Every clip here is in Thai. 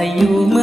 还有吗？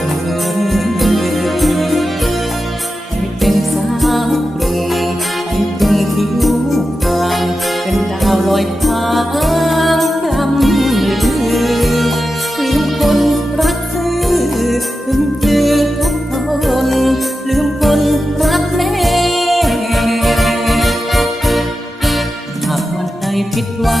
ผิดหวั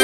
ง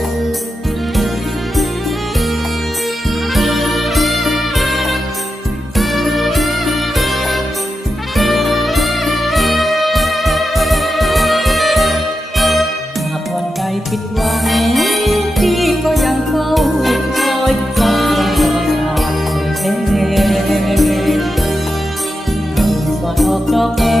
อกแม่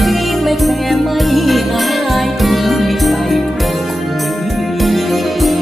พี่ไม่แค่ไม่อายใส่ตัวคุ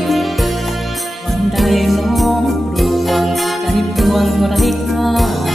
วันใดน้องปลวงใจปวงไรค่า